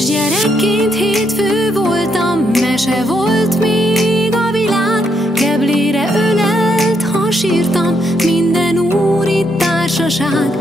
Kisgyerekként hétfő voltam, mese volt még a világ, keblére ölelt, hasírtam, minden úri társaság.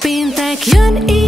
péntek jön így.